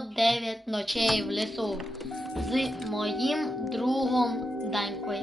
909 ночей в лісу з моїм другом Данькою.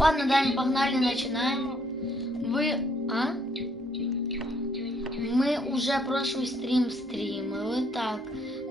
Ладно, Дань, погнали, починаємо. Ви. А? Ми уже прошлий стрім стрімили. Так.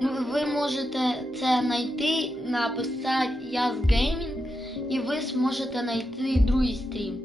Ви- можете це знайти, написати Яз Геймінг, і ви зможете знайти другий стрім.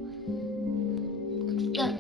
Кста-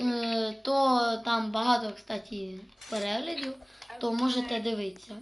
там багато, кстати, переглядів, то можете дивитися.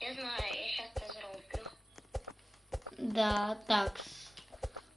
Я знаю, я сейчас це зроблю. Да, так.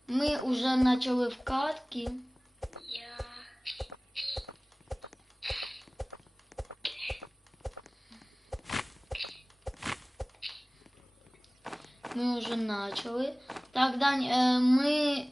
Ми вже почали в катки. Я. Ми вже почали. Так, Дань, е, ми.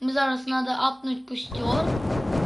Ми зараз треба апнуть костер.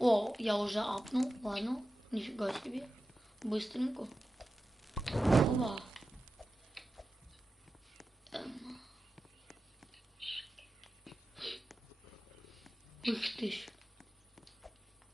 О, я уже апнул. Ладно, нифига себе. Быстренько. Ова. Эм. Ух ти ж.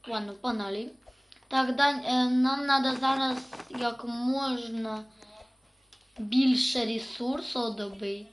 Ладно, погнали. Так, Дань, е, нам треба зараз як можна більше ресурсів добити.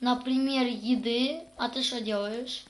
Например, їди. А ти що делаешь?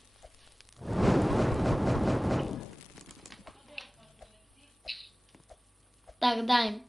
Так, дай.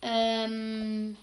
Ем...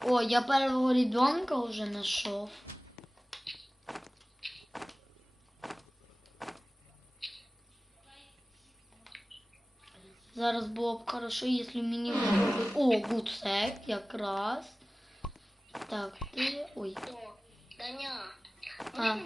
О, я первого ребенка уже нашел. Зараз було б хорошо, якщо мені виробили. О, гуцек якраз. Так, ти. Ой. Даня, А.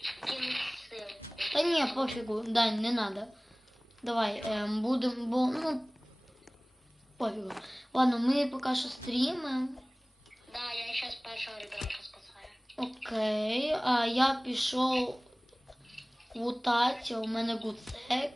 скинути ссылку? Та ні, пофігу, Дань, не надо. Давай, ем, будемо, бо, ну, пофігу. Ладно, ми поки що стрімимо. Да, я сейчас першого ребенка спасаю. Окей, а я пішов лутати, у мене гуцек.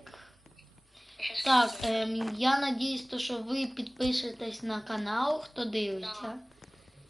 Так, ем, я надіюсь, то, що ви підпишетесь на канал, хто дивиться.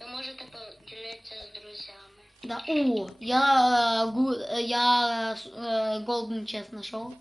Ви можете поділитися з друзями. Да. О, я, е, гу, е, я е, Golden Chest знайшов.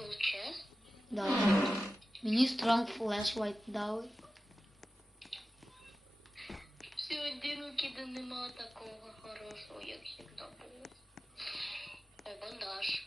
Cool chest. Да. Мені Strong Flashlight дали. Сьогодні у кіда нема такого хорошого, як завжди було. О, бандаж.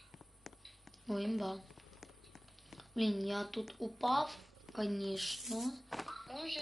О, имба. Блін, я тут упав, конечно. Може,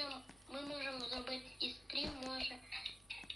ми можемо зробити і стрім, може.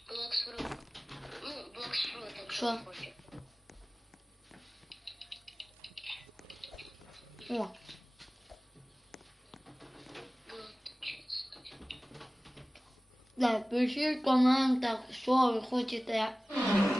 Блоксфрут. Ну, блоксфрут, якщо Що? хочете. пишіть в коментах, що ви хочете,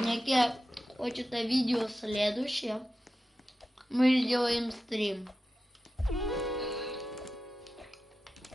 яке хочете відео следующее. Ми сделаем стрім.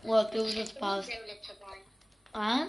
О, ти вже спав. Дивляться, Вань. А?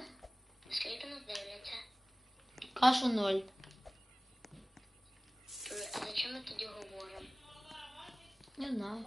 Скільки нас дивляться? Кашу ноль. А зачем ми тоді говоримо? Не знаю.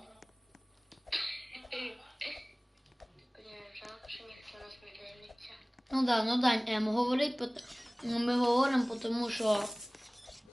Ну да, ну да, ем, говорить, пот- ми говоримо, тому що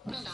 Ну да.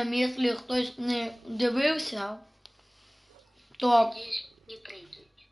ем, якщо хтось не дивився, то не прийдуть.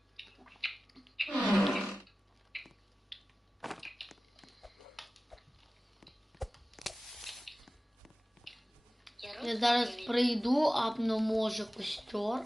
Я я зараз прийду, апну може костер.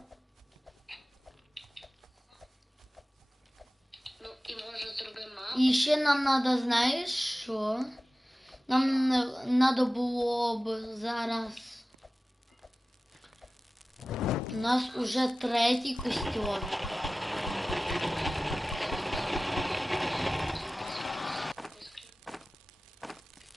Ну, і може зробимо мапу. І ще нам треба, знаєш що? Нам треба було б зараз. У нас уже третій костер.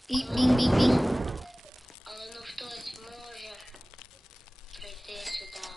І бінг-бінг-бінг. Але ну хтось може прийти сюди.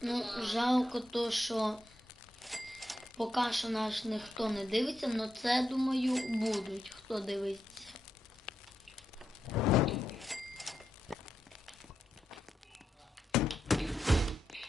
Ну, жалко то, що поки що наш ніхто не дивиться, але це, думаю, будуть, хто дивиться.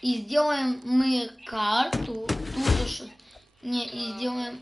І зробимо ми карту, тут що... Не, і зробимо...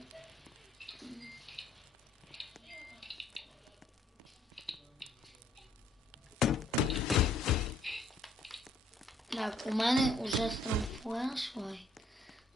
Так, у мене уже стром флешлайт.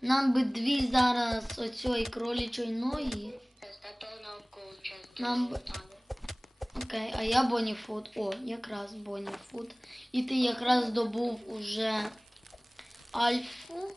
Нам би дві зараз оцієї кролічої ноги. Нам б- Окей, а я Боніфуд. О, якраз Боніфуд. І ти якраз добув уже альфу.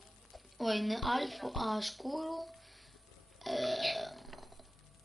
Ой, не альфу, а шкуру. Е,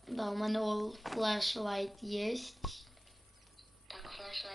да, у мене all флешлайт є.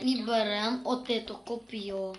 І берем от это коп'є.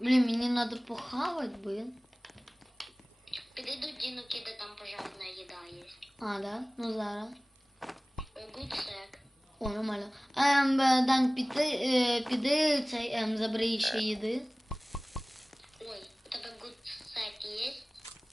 Блін, мені треба похавати би. Піди до Дінуки, де там пожарна їда є. А, да? Ну зараз. Good sec. О, нормально. Ем, е, Дань, піди, е, піди цей ем, забери ще їди. Ой, у тебе sec є?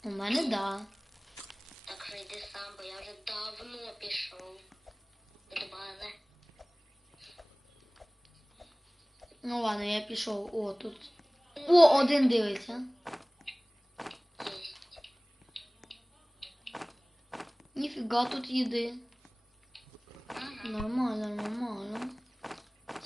У мене да. Так що йди сам, бо я вже давно пішов. До бази. Ну ладно, я пішов. О, тут. О, один дивиться. Ніфіга тут їди. Нормально, нормально.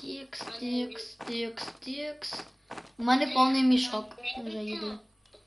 Тікс, тікс, тікс, тікс. У мене повний мішок вже їди.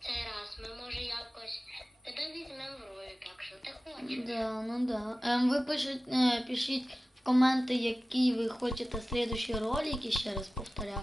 Цей раз ми може якось тебе візьмемо в ролик, якщо ти хочеш. Да, ну да. Ем, ви пишіть, пишіть в коменти, які ви хочете слідущі ролики, ще раз повторяю.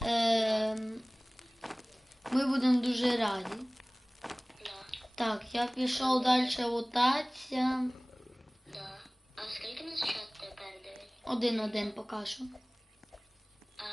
Ем, ми будемо дуже раді. Да, Так, я пішов далі лутатися. да. А скільки нас час тепер дивить? Один-один поки що. А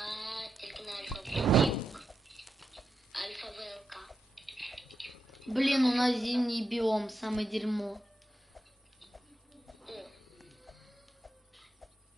тільки на альфа блок. Альфа вилка. Блін, у нас зимній біом, саме дерьмо.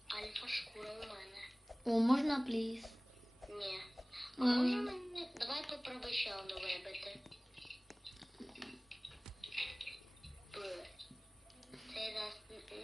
Альфа шкура у мене. О, можна пліз? Ні. А М. може мені. Давай попробуй ще одну вибити. Б. Цей раз.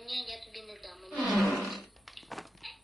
Ні, я тобі не дам. Мені.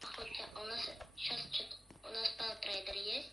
Хоча у нас щас чот- у нас трейдер є.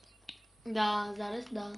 Да, зараз да.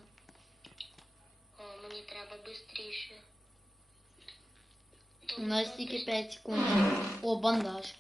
О, мені треба швидше. У нас тільки 5 секунд. О, бандаж.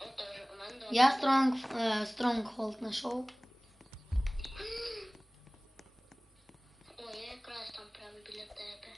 О, теж у мене два. Я стронг, е, стронгхолд знайшов. О, я якраз там прямо біля тебе.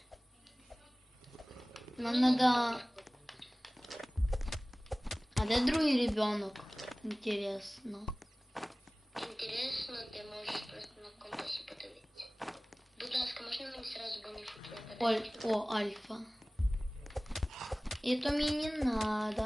Нам надо... А де другий ребенок? Інтересно. Інтересно, ти можеш просто на компасі подивитися. Будь ласка, можна мені сразу боніфут Оль, випадати? о, альфа. Это мне не надо.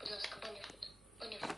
Будь ласка, боніфут. Боніфут.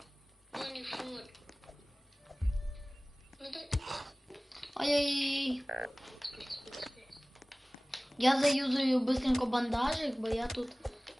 Боніфут. Ну дай. Ай-яй-яй. Я заюзаю быстренько бандажик, бо я тут...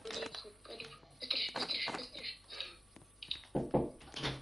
Боніфут, боніфут. Быстріше, быстріше, быстріше.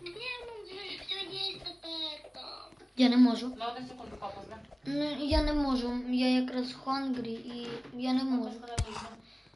Ні, ну вже ж все є тепер там. Я не можу. На одну секунду папа, да? Ну, я не можу. Я якраз хангрі і я не можу.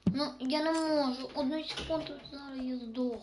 Ну, я не можу. Одну секунду зараз я здох.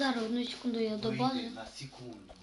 Зараз одну секунду я до бази. На секунду.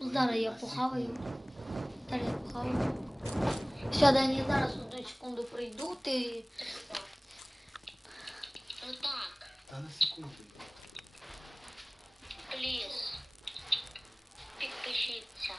Зараз я похаваю. Зараз я похаваю. Все, Дань, я зараз одну секунду прийду, ти. Ну так, Та на секунду. пліз. Підпишіться.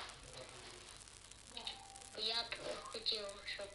Я б хотів, щоб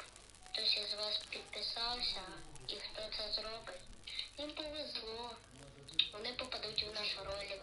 хтось із вас підписався і хто це зробить. Їм повезло. Вони попадуть у наш ролик.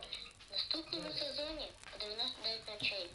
В наступному сезоні по 99 ночей.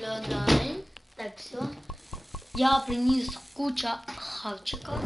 Алло, Дань. Так, все. Я приніс куча хавчика.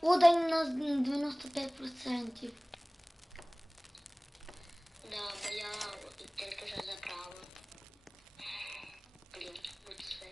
Удань нас 95%. Да, бо я тільки вже заправив. Блін, будь це.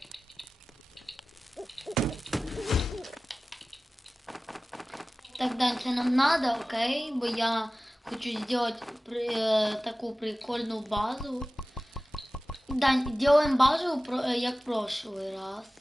Так, дальше нам надо, окей? Бо я хочу сделать при, э, такую прикольную базу. Да, делаем базу, про- е, як прошлый раз.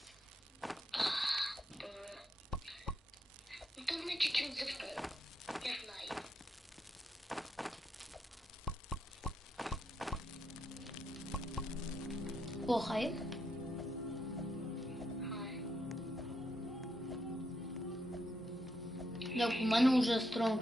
Стронг.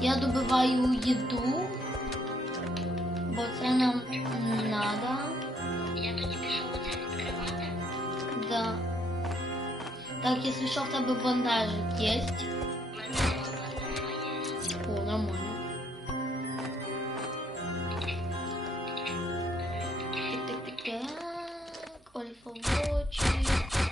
Я добиваю їду, бо це нам надо. Я тоді пішов оце відкривати. Да. Так, якщо що, в тебе бандажик є.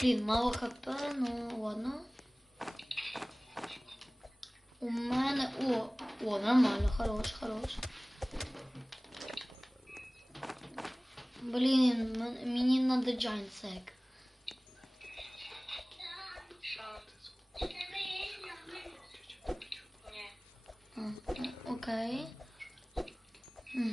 Блін, мало хп, ну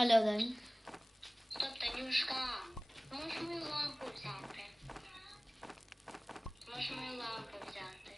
Алло, Дань. Стоп, Танюшка, можеш мою лампу взяти? Можеш мою лампу взяти?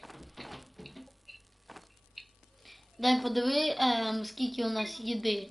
Дай подиви, ем, скільки у нас їди.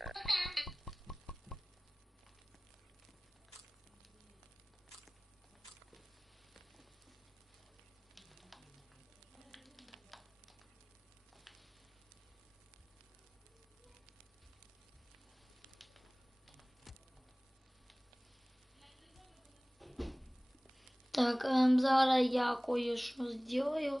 Так, ем, зараз я кое-що зроблю.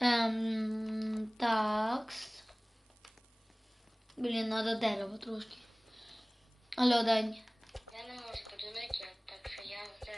Ем, так. Блін, надо дерево трошки. Алло, Дань. Я не можу подзвонити, так що я вже...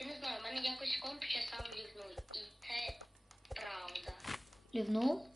Я не знаю, в мене якось комп ще сам лігнув. І це правда. Лівнув?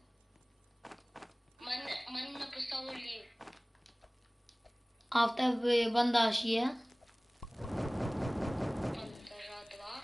Мене, мене написало лів. А в тебе бандаж є? Монтажа 2.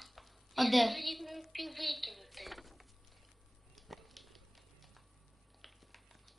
А я де? навіть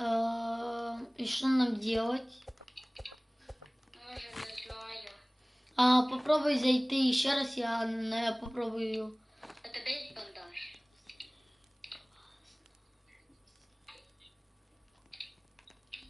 Е, і що нам делать? Може, не знаю. А попробуй зайти ще раз, я не попробую. А тебе є бандаж?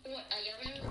Ой, а я вже...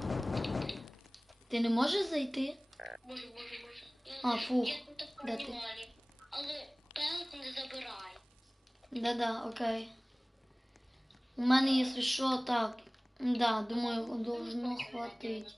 Ти не можеш зайти? Можу, можу, можу. Я, А, фух. Де ти? Але пелк не забирай. Да-да, окей. У мене, якщо що, так. Да, думаю, должно хватить.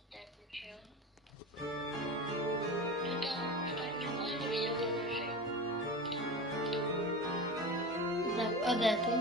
Так, а де ти? Я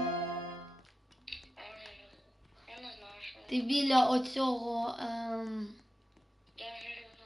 не знаю, що. Ти біля оцього, ем, Я вже люблю.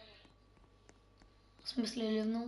в смислі лівнув?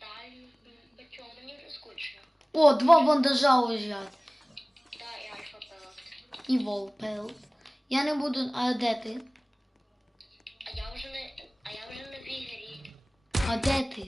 Далі. Бачу, мені вже скучно. О, два бандажа лежать. І волпел. Я не буду. А де ти? А я вже не... А я вже не в ігрі. А де ти?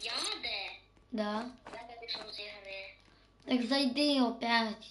Я де? Да. Я не пішов з ігри. Так зайди опять.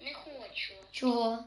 Не хочу. Чого?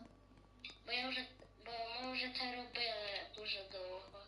Бо я вже... Бо ми вже це робили дуже довго.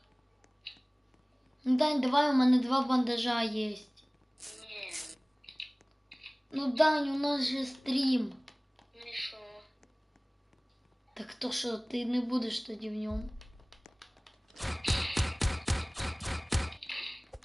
Ну Дань, давай, у мене два бандажа є. Ні. Ну Дань, у нас же стрім. Ну то що, ти не будеш тоді в ньому?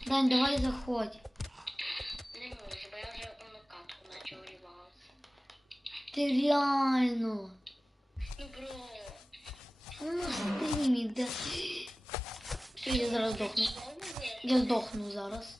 Дань, давай заходь. Не можу, бо я вже на катку почав ріватися. Ти реально. Ну, бро. На стрімі, де. Я зараз здохну. Я здохну зараз.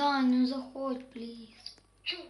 Даню, заходь, плиз. Чого?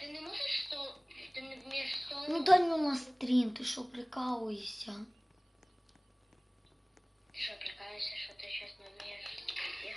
Ти не можеш стол... Ти не вмієш стол... Ну Даню на стрім, ти що прикалуєшся? Ти що, прикаєшся, що ти щось не вмієш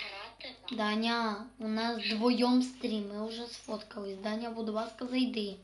грати? Даня, у нас вдвоєм стрім, ми вже сфоткались. Даня, будь ласка, зайди.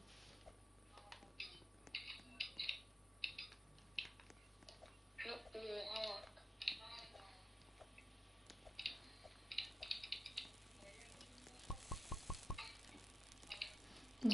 Ну, ого.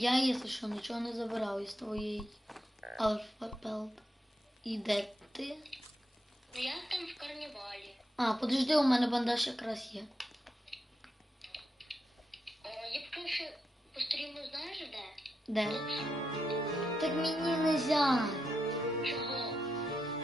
Я, якщо що, нічого не забирав із твоєї альфа-пелт. І де ти? Ну я там в карнівалі. А, подожди, у мене бандаж якраз є. О, я поки що по знаєш де? Де? Так мені нельзя. Чого?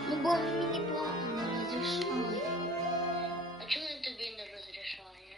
Ну бо мені платно не розрішає. А чого він тобі не розрішає?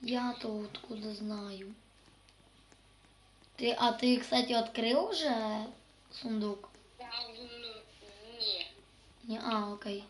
Я то откуда знаю. Ти, а ти, кстати, відкрив вже сундук? Ні. Ні, а, окей.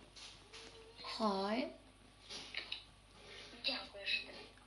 Хай.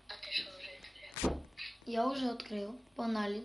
А ти що вже відкрив? Я вже відкрив. Погнали.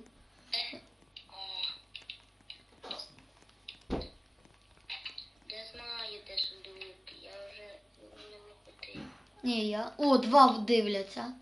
Я знаю, де сундук. Я вже в ньому ходив. Ні, я. О, два дивляться.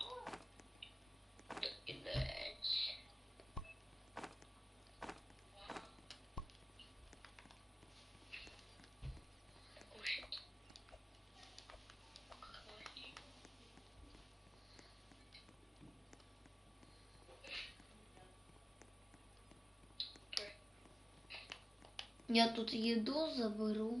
Я тут еду заберу.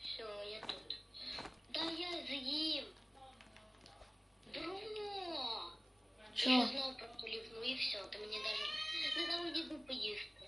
Все, я тут. Да я з'їм. Бро! Що? Я знову просто ну і все. Ти мені даже не дав їду поїсти.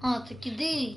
А, так іди.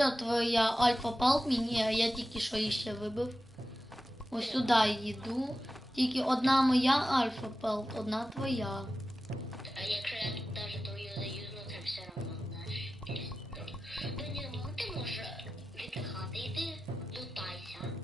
Ось твоя альфа палк мені, а я тільки що її ще вибив. Ось сюди їду. Тільки одна моя альфа палк, одна твоя. А якщо я даже твою заюзну, це все одно, знаєш. Ну ні, ну ти можеш віддихати, іди лутайся.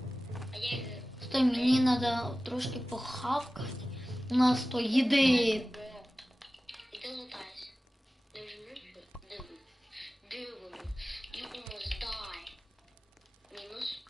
А я. Стой, мені треба трошки похавкати. У нас то їди.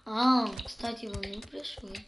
А, кстати, вони прийшли.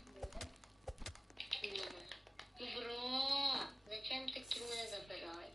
Бро, зачем ты килы забирай?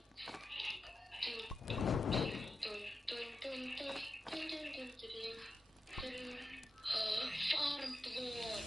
Фармплот.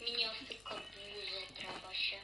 Меня фикабуза треба ще.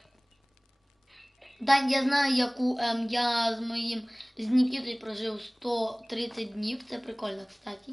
Дань, я знаю, яку ем, я з моїм з Нікітою прожив 130 днів. Це прикольно, кстати.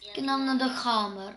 Тільки нам треба хаммер.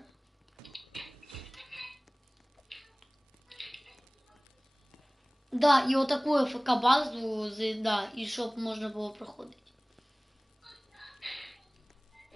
Да, і отаку ФК базу, з- да, і щоб можна було проходити.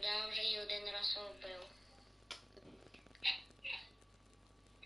Я вже її один раз вбив.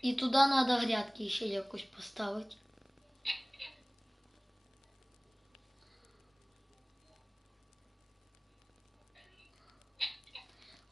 І туди треба грядки ще якось поставити.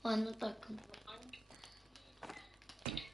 Ладно, так.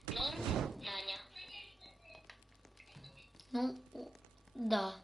Норм, Даня. Ну, о, да.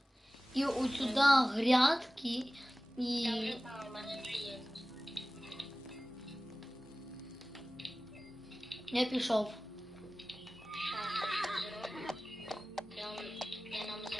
І от сюди грядки і. Я пішов.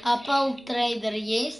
Apple трейдер є? Не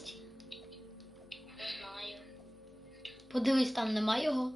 знаю. Подивись, там нема його.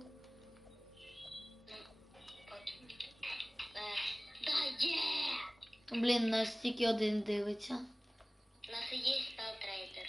Е! Блін, нас тільки один дивиться. У нас і є спелтрейдер.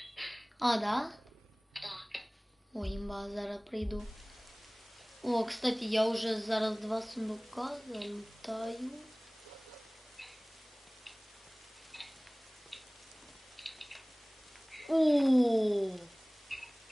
А, да? Так. Ой, имба, зараз прийду. О, кстати, я уже зараз два сундука залетаю. О,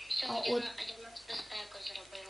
Все, А я, от- на, я в нас безпеку зробив.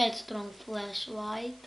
опять strong flashlight.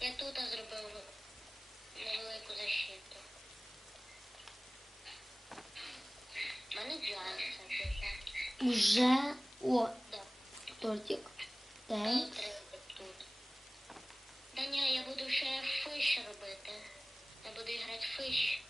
Я тут зробив невелику защиту. У мене джайса. Уже. О, Да. тортик. Тут. Да ні, я буду ще фиш робити. Я буду грати фиш.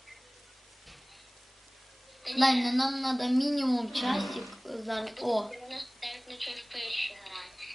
Даня, нам надо мінімум часик зараз. О, 99 ночей в фиш грати.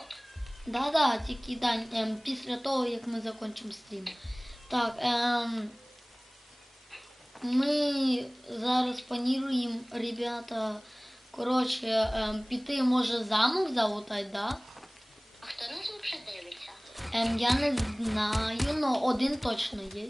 Оп. да-да, тільки Дань, ем, після того, як ми закінчимо стрім. Так, ем, ми зараз плануємо, ребята, коротше, ем, піти, може, замок залутати, да? А хто нас взагалі дивиться? Ем, я не знаю, но один точно є.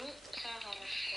Ну, це хорошо.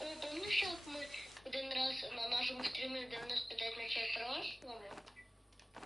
О, помниш, як ми один раз на нашому стрімі 99 ночей прошлому?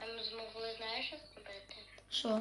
Ем, змогли, знаєш, що зробити? Що?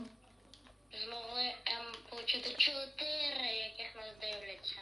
Змогли ем, отримати чотири, яких нас дивляться.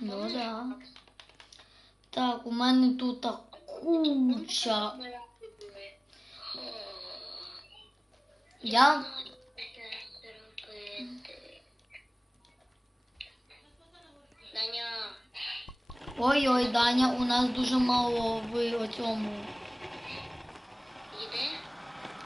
Ну да. Так, у мене тут так куча. Я Даня, Ой-ой, Даня, у нас дуже мало в оцьому.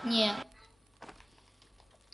Ні.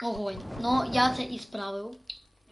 Огонь. Ну, я це і справив.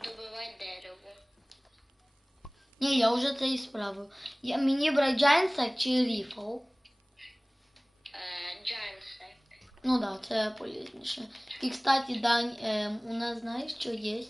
Добивай дерево. Ні, я вже це і справив. Я, мені брати Giant чи Ріфл? Е, Giant Ну да, це полезніше. І, кстати, Дань, ем, у нас знаєш, що є?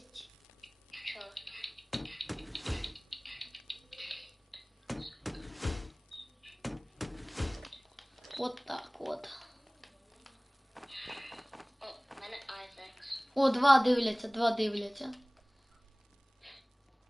Що? От так от. О, в мене Айзекс. О, два дивляться, два дивляться.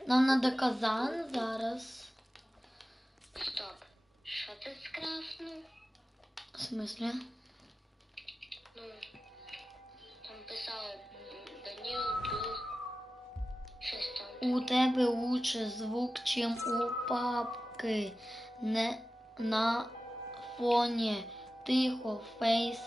Нам надо казан зараз. Стоп. Що ти скрафнув? В смислі? Ну, там писало Даніл плюс щось там. У тебе лучше звук, чим у папки. Не на фоні. Тихо, фейс.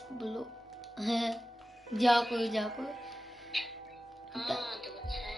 Ге. Дякую, дякую.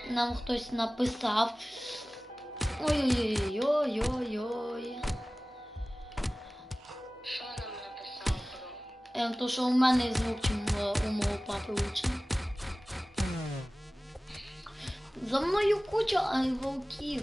Нам хтось написав. Ой-ой-ой-ой-ой-ой. Що нам написав? Ем, то, що у мене звук, чим е, у мого папи лучше. За мною куча вовків.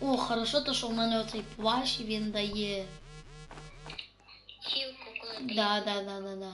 О, хорошо, то, що в мене оцей плащ, він дає. Хілку, коли Да, да, да, да, да.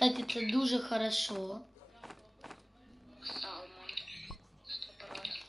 Кстати, це дуже хорошо. Салмон. Стопорос.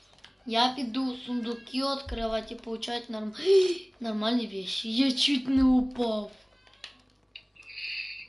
Я піду сундуки відкривати і получати норм... нормальні вещи. Я чуть не упав.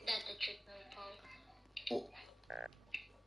Де ти чуть не впав? О.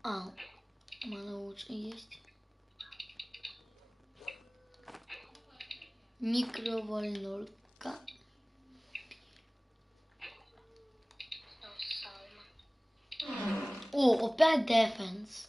А, у мене лучше є. Мікровольнурка. О, опять дефенс.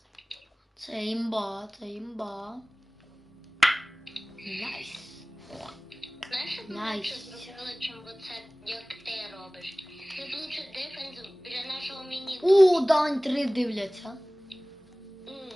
Це імба, це імба. Найс. Знаєш, що б Найс. лучше зробили, чим оце, як ти робиш? Ми б лучше дефенс біля нашого міні. О, Дань, три дивляться. Ну,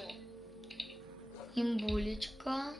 Імбулечка.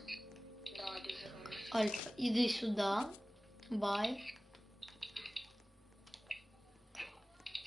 да, дуже. Альфа, іди сюди. Бай.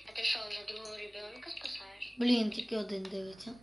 А ти що, вже другого ребенка спасаєш? Блін, тільки один дивиться.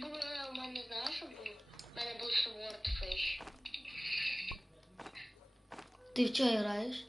Бо у мене, знаєш, що був? У мене був Swordfish. Ти в що граєш?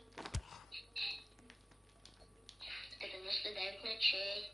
99 ночей.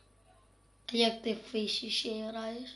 Як ти в фиші ще граєш?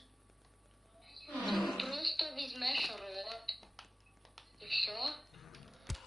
Просто візьмеш рот. І все.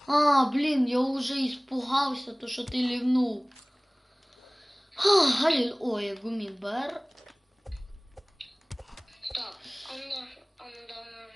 А, блін, я вже іспугався, то що ти лівнув. А, Галіль, ой, гумібер. Стоп.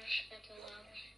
Можеш п'яти лавиш.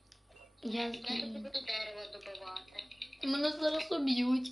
Я знаю. буду дерево добивати. Мене зараз уб'ють.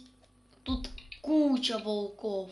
Тут куча волков.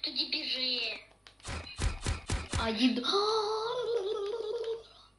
Тоді біжи. А їду.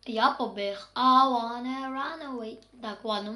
Я побіг. I wanna run away. Так, ладно.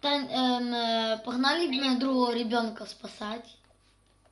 Та, ем, е, погнали мене другого ребенка спасати.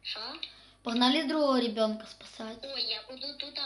Що? Погнали другого ребенка спасати. Ой, я буду тут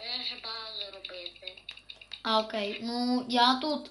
е, ж базу робити. А, окей. Ну, я тут.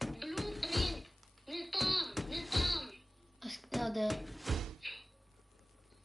Блюпринт! Не там, не там. А де?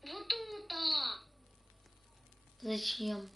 Вот тут. Зачем?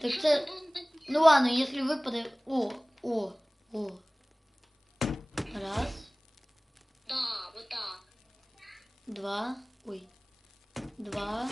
Так Що це. Тут? Ну ладно, если выпадет... О, о, о. Раз, Да, вот так. два, ой. Два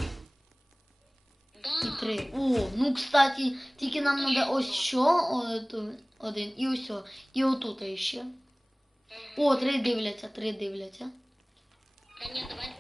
Да. і три. О, ну, кстати, тільки нам надо ось що один і ось. І отут ще. О, три дивляться, три дивляться. Та ні, давай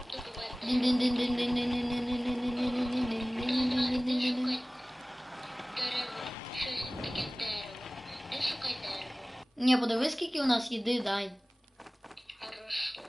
дин дин дин дин дин дин дин дин дин дин дин дин дин дин Дерево. Щось таке дерево. Не шукай дерево. Ні, подивись, скільки у нас їди, дай. Хорошо.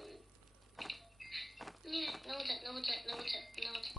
Ні, на оце, на оце, на оце, на оце.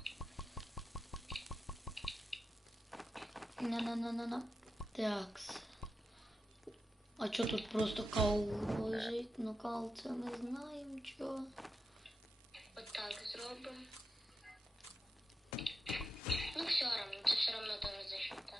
На-на-на-на-на. Такс. А що тут просто кал лежить? Ну кал це ми знаємо чого. Отак зробимо. Ну все равно, це все равно теж защита.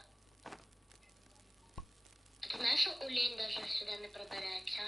А олень даже сюди не пробереться?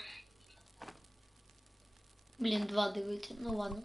Блін, два дивиться. Ну ладно.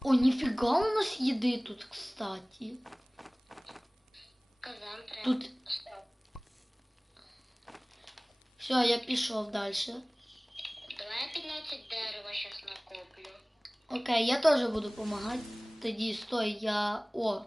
О, ніфіга у нас їди тут, кстати. Казан треба. Тут все, я пішов далі. Давай я 15 дерева зараз накоплю. Окей, я теж буду допомагати. Тоді стой, я. О.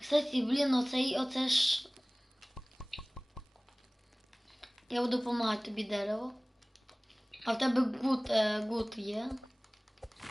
Кстати, блін, оцей, оце ж. Я буду допомагати тобі дерево. А в тебе гуд, е, гуд є.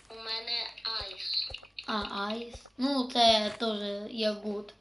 У мене айс. А, айс. Ну, це теж є гуд.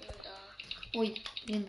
Ну да. Ой, блін.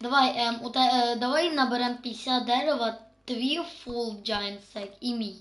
Давай, ем, у те, е, давай наберемо 50 дерева, твій full giant sack і мій.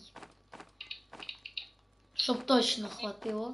Щоб точно хватило.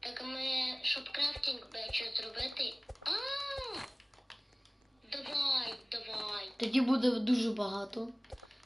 Так ми, щоб крафтинг бечу зробити. А! Давай, давай. Тоді буде дуже багато.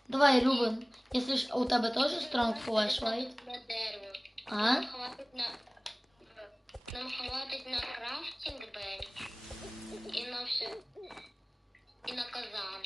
Давай, Рубен, якщо ж у тебе теж. На дерево. А? Нам хватить на... Крафтинг бенч. І на все. І на казан.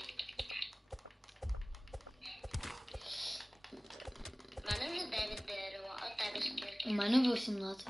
У мене вже 9 дерева, а в тебе У мене 18.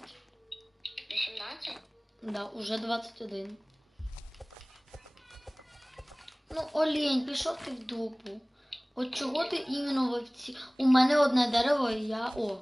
18? Да, уже 21. Ну, олень, пішов ти в дупу. От чого ти іменно в овці? У мене одне дерево і я. О.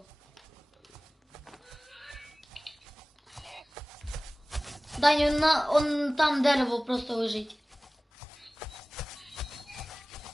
Даня, на, он там дерево просто лежить.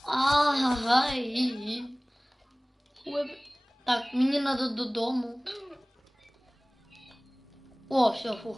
Ага. Так, мені треба додому. О, все, фух.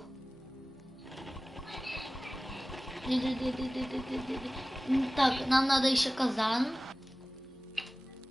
Ди-ди-ди-ди-ди-ди-ди-ди. М, Так, нам надо ще казан.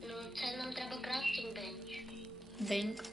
Ну, це нам треба крафтинг бенч. Деньк.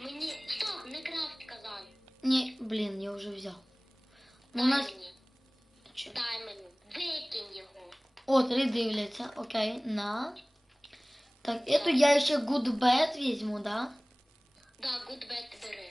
Мені. Стоп, не крафт казан. Ні, блін, я вже взяв. Ну, Дай у нас... мені. Чо? Дай мені. Викинь його. О, три дивляться. Окей, на. Так, эту я ще good bad візьму, да? Да, гудбет бери.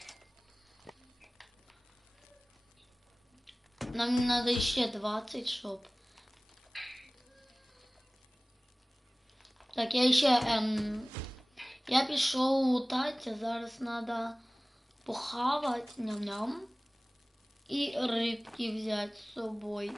Нам надо ще 20, щоб. Так, я ще ем, я пішов лутати, зараз надо похавати ням-ням. І рибки взяти з собою.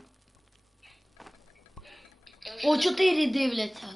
О, 4 дивляться.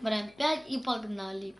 Берем 5 і погнали.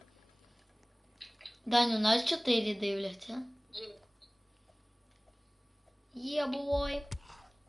Дань, у нас 4 дивляться. Yeah, boy.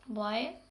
Bye.